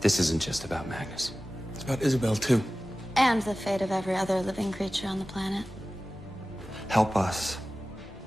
This isn't just about Magnus. It's about Isabelle, too. And the fate of every other living creature on the planet. Help us,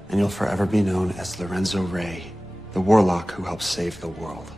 and you'll forever be known as Lorenzo Rey, the warlock who helped save the world.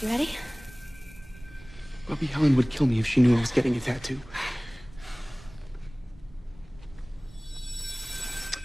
You ready? Bobby Helen would kill me if she knew I was getting a tattoo.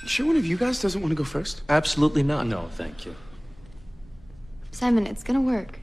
Sure one of you guys doesn't want to go first? Absolutely not. No, thank you. Simon, it's gonna work.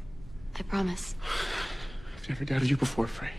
I promise. I've never doubted you before, Fray.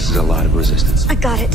This is a lot of resistance. I got it.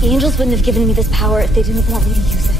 The angels wouldn't have given me this power if they didn't want me to use it.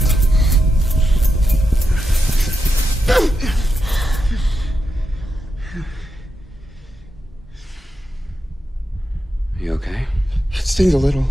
Are you okay? It stings a little.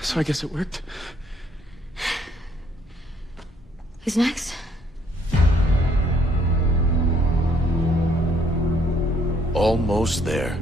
So I guess it worked. Who's next? Almost there.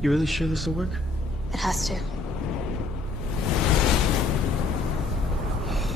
You really sure this will work? It has to.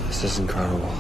This is incredible.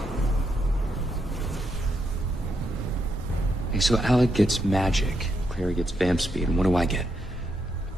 Hey, so Alec gets magic, Clary gets vamp speed, and what do I get?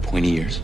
Pointy ears.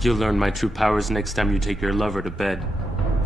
You'll learn my true powers next time you take your lover to bed.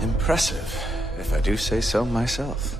Impressive, if I do say so myself.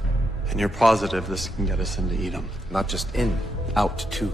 And you're positive this can get us into Edom? Not just in, out too.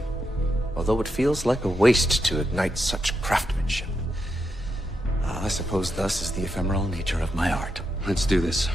Although it feels like a waste to ignite such craftsmanship. Ah, I suppose thus is the ephemeral nature of my art. Let's do this.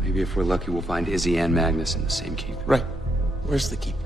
Maybe if we're lucky, we'll find Izzy and Magnus in the same keep. Right. Where's the keep?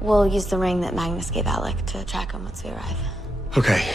We'll use the ring that Magnus gave Alec to track him once we arrive. Okay,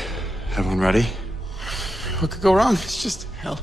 everyone ready? What could go wrong? It's just hell.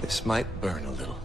This might burn a little.